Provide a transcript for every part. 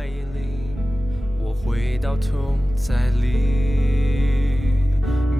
带领我回到同在里，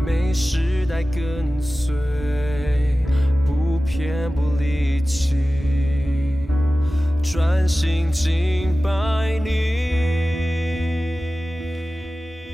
每时代跟随，不偏不离弃，专心敬拜你。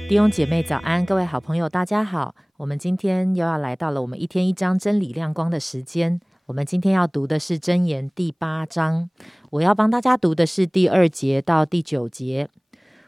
弟兄姐妹早安，各位好朋友大家好，我们今天又要来到了我们一天一章真理亮光的时间。我们今天要读的是箴言第八章，我要帮大家读的是第二节到第九节。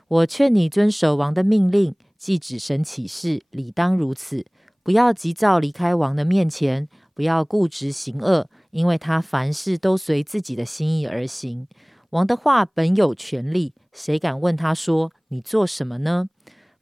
我劝你遵守王的命令，即指神启示，理当如此。不要急躁离开王的面前，不要固执行恶，因为他凡事都随自己的心意而行。王的话本有权利，谁敢问他说：“你做什么呢？”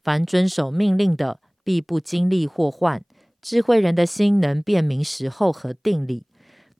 凡遵守命令的，必不经历祸患。智慧人的心能辨明时候和定理，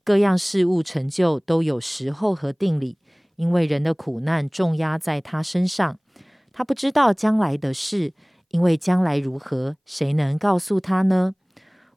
各样事物成就都有时候和定理。因为人的苦难重压在他身上，他不知道将来的事，因为将来如何，谁能告诉他呢？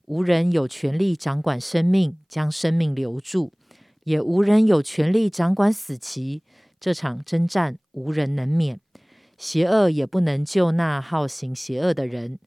无人有权利掌管生命，将生命留住；也无人有权利掌管死期。这场征战，无人能免。邪恶也不能救那好行邪恶的人，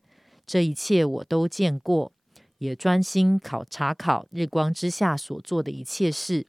这一切我都见过，也专心考察考日光之下所做的一切事。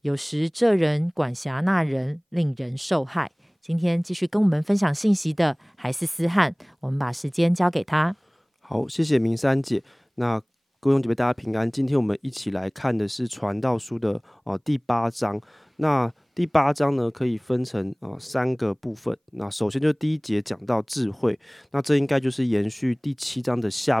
有时这人管辖那人，令人受害。今天继续跟我们分享信息的还是思翰，我们把时间交给他。好，谢谢明山姐。那各位兄姐妹，大家平安。今天我们一起来看的是《传道书》的哦第八章。那第八章呢，可以分成啊三个部分。那首先就第一节讲到智慧，那这应该就是延续第七章的下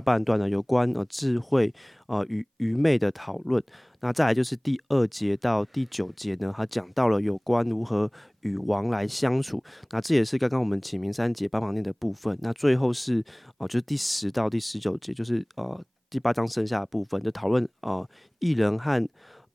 半段呢，有关呃智慧啊愚愚昧的讨论。那再来就是第二节到第九节呢，它讲到了有关如何与王来相处。那这也是刚刚我们启明三节帮忙念的部分。那最后是哦，就是第十到第十九节，就是呃第八章剩下的部分，就讨论啊艺人和。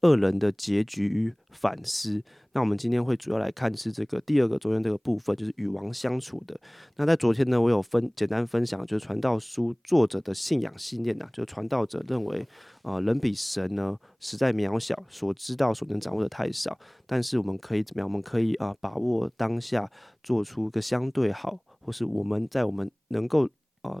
恶人的结局与反思。那我们今天会主要来看是这个第二个中间这个部分，就是与王相处的。那在昨天呢，我有分简单分享，就是传道书作者的信仰信念呐，就是传道者认为啊，人比神呢实在渺小，所知道所能掌握的太少。但是我们可以怎么样？我们可以啊，把握当下，做出个相对好，或是我们在我们能够啊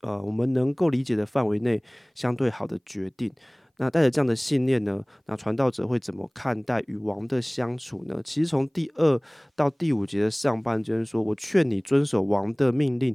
呃我们能够理解的范围内相对好的决定。那带着这样的信念呢？那传道者会怎么看待与王的相处呢？其实从第二到第五节的上半就是说：“我劝你遵守王的命令，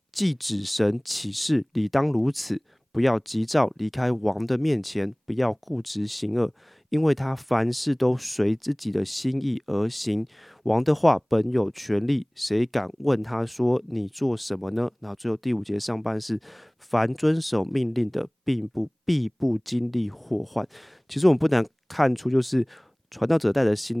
既指神启示，理当如此。不要急躁离开王的面前，不要固执行恶。”因为他凡事都随自己的心意而行，王的话本有权利，谁敢问他说你做什么呢？然后最后第五节上半是凡遵守命令的，并不必不经历祸患。其实我们不难看出，就是传道者带的心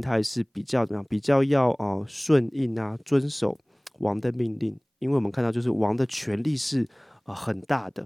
态是比较怎么样？比较要啊顺应啊，遵守王的命令。因为我们看到，就是王的权力是啊很大的。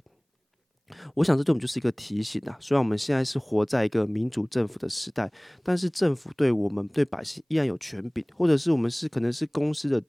我想这对我们就是一个提醒啊。虽然我们现在是活在一个民主政府的时代，但是政府对我们对百姓依然有权柄，或者是我们是可能是公司的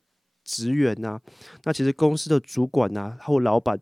职员呐。那其实公司的主管呐或老板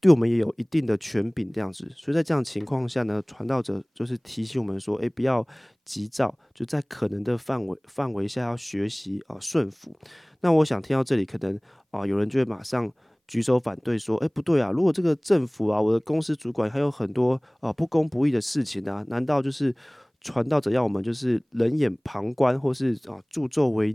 对我们也有一定的权柄这样子。所以在这样情况下呢，传道者就是提醒我们说：，诶，不要急躁，就在可能的范围范围下要学习啊顺服。那我想听到这里，可能啊有人就会马上。举手反对说：“哎，不对啊！如果这个政府啊，我的公司主管还有很多啊不公不义的事情啊，难道就是传道者要我们就是冷眼旁观，或是啊助纣为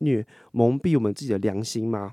虐，蒙蔽我们自己的良心吗？”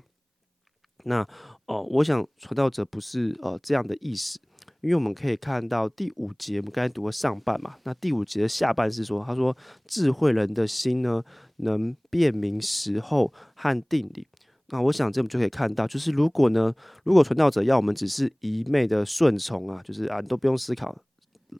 那哦，我想传道者不是呃这样的意思，因为我们可以看到第五节，我们刚才读过上半嘛，那第五节的下半是说，他说智慧人的心呢，能辨明时候和定理。那我想，这我们就可以看到，就是如果呢，如果传道者要我们只是一昧的顺从啊，就是啊，你都不用思考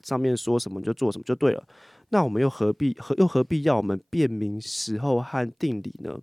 上面说什么就做什么就对了，那我们又何必何又何必要我们辨明时候和定理呢？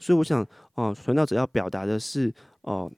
所以我想啊，传道者要表达的是哦，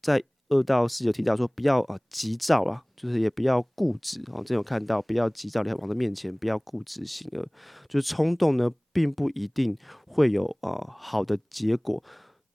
在二到四节提到说，不要啊急躁啊，就是也不要固执哦。这有看到，不要急躁的往的面前，不要固执行恶，就是冲动呢，并不一定会有啊好的结果。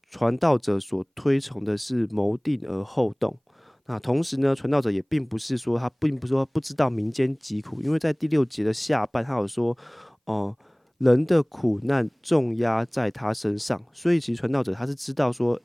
传道者所推崇的是谋定而后动，那同时呢，传道者也并不是说他并不是说不知道民间疾苦，因为在第六节的下半，他有说，哦，人的苦难重压在他身上，所以其实传道者他是知道说，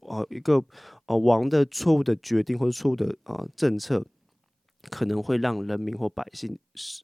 哦，一个呃王的错误的决定或者错误的啊政策，可能会让人民或百姓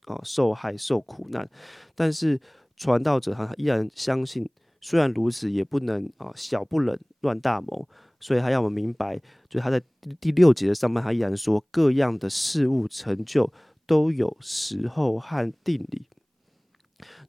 啊受害受苦难，但是传道者他依然相信，虽然如此，也不能啊小不忍乱大谋，所以他要我们明白，就他在第六节的上半，他依然说各样的事物成就都有时候和定理。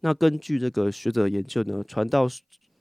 那根据这个学者研究呢，传道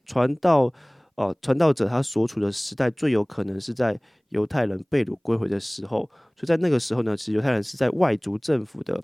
传道哦，传道者他所处的时代最有可能是在犹太人被掳归回的时候，所以在那个时候呢，其实犹太人是在外族政府的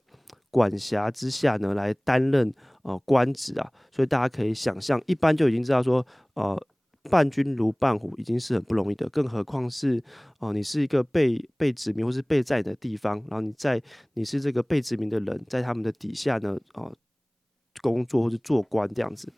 管辖之下呢，来担任呃官职啊，所以大家可以想象，一般就已经知道说，呃，伴君如伴虎已经是很不容易的，更何况是哦，你是一个被被殖民或是被在的地方，然后你在你是这个被殖民的人，在他们的底下呢，哦。工作或者做官这样子，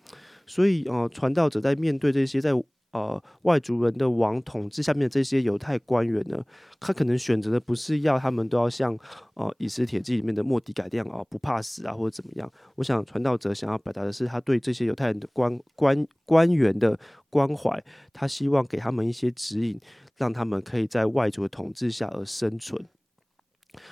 所以呃，传道者在面对这些在呃外族人的王统治下面的这些犹太官员呢，他可能选择的不是要他们都要像呃以斯帖记里面的莫迪改这样啊不怕死啊或者怎么样。我想传道者想要表达的是他对这些犹太人的官官官员的关怀，他希望给他们一些指引，让他们可以在外族的统治下而生存。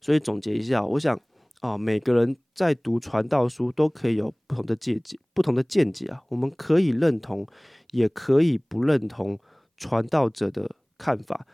所以总结一下，我想。啊，每个人在读传道书都可以有不同的见解，不同的见解啊。我们可以认同，也可以不认同传道者的看法，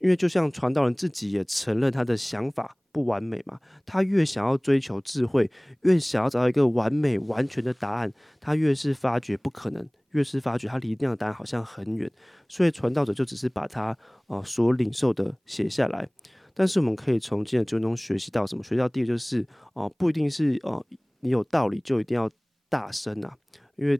因为就像传道人自己也承认他的想法不完美嘛。他越想要追求智慧，越想要找到一个完美完全的答案，他越是发觉不可能，越是发觉他离那样的答案好像很远。所以传道者就只是把他啊所领受的写下来。但是我们可以从今日经中学习到什么？学到第一个就是哦，不一定是哦，你有道理就一定要大声啊。因为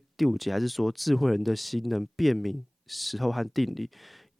第五节还是说，智慧人的心能辨明时候和定理，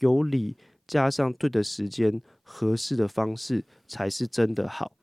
有理加上对的时间、合适的方式，才是真的好。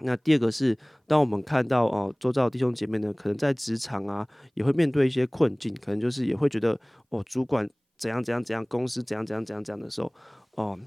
那第二个是，当我们看到哦，周遭弟兄姐妹呢，可能在职场啊，也会面对一些困境，可能就是也会觉得哦，主管怎样怎样怎样，公司怎样怎样怎样怎样的时候，哦，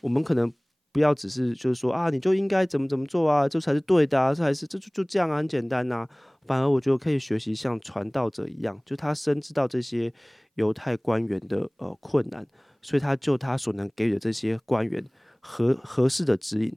我们可能。不要只是就是说啊，你就应该怎么怎么做啊，这才是对的啊，这还是这就就这样啊，很简单呐。反而我觉得可以学习像传道者一样，就他深知到这些犹太官员的呃困难，所以他就他所能给予的这些官员合合适的指引，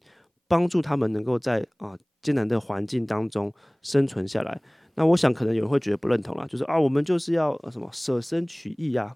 帮助他们能够在啊艰难的环境当中生存下来。那我想可能有人会觉得不认同啦，就是啊，我们就是要什么舍身取义啊，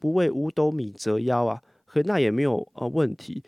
不为五斗米折腰啊，可那也没有呃问题。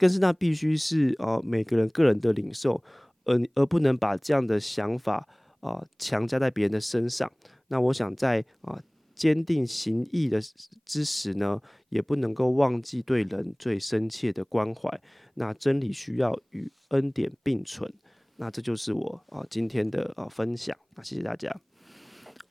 更是那必须是呃每个人个人的领受，而而不能把这样的想法啊强加在别人的身上。那我想在啊坚定行义的之时呢，也不能够忘记对人最深切的关怀。那真理需要与恩典并存。那这就是我啊今天的啊分享。那谢谢大家。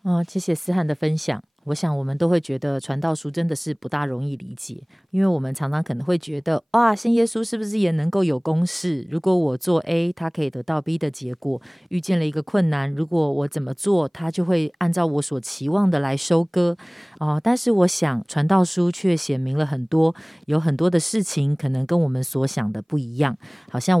啊，谢谢思翰的分享。我想，我们都会觉得传道书真的是不大容易理解，因为我们常常可能会觉得，哇，信耶稣是不是也能够有公式？如果我做 A，他可以得到 B 的结果。遇见了一个困难，如果我怎么做，他就会按照我所期望的来收割。哦，但是我想，传道书却显明了很多，有很多的事情可能跟我们所想的不一样，好像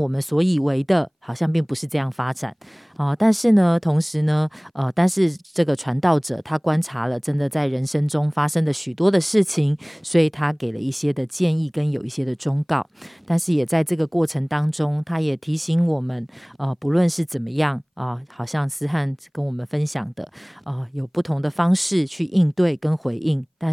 我们所以为的，好像并不是这样发展。啊，但是呢，同时呢，呃，但是这个传道者他观察了，真的。在人生中发生的许多的事情，所以他给了一些的建议跟有一些的忠告，但是也在这个过程当中，他也提醒我们，呃，不论是怎么样啊，好像思汉跟我们分享的，啊，有不同的方式去应对跟回应，但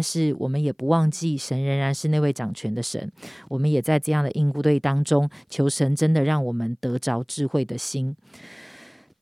是我们也不忘记，神仍然是那位掌权的神，我们也在这样的应对当中，求神真的让我们得着智智慧的心。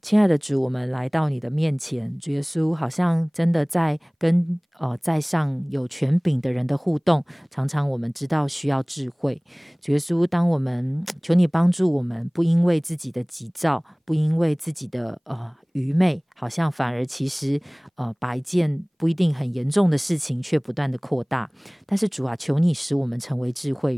亲爱的主，我们来到你的面前，主耶稣好像真的在跟呃在上有权柄的人的互动，常常我们知道需要智慧。主耶稣，当我们求你帮助我们，不因为自己的急躁，不因为自己的呃愚昧，好像反而其实呃把一件不一定很严重的事情，却不断的扩大。但是主啊，求你使我们成为智慧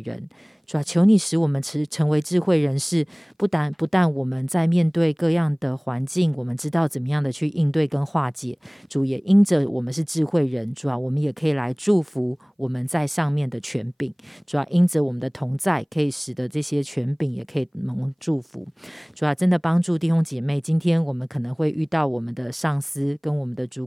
人。主啊，求你使我们成成为智慧人士，不但不但我们在面对各样的环境，我们知道怎么样的去应对跟化解。主也因着我们是智慧人，人，主啊，我们也可以来祝福我们在上面的权柄，主啊，因着我们的同在，可以使得这些权柄也可以蒙祝福，主啊，真的帮助弟兄姐妹。今天我们可能会遇到我们的上司跟我们的主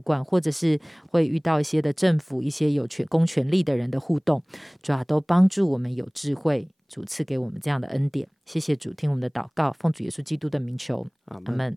管，或者是会遇到一些的政府一些有权公权力的人的互动，主啊，都帮助我们有智慧，主赐给我们这样的恩典。谢谢主，听我们的祷告，奉主耶稣基督的名求，阿阿门。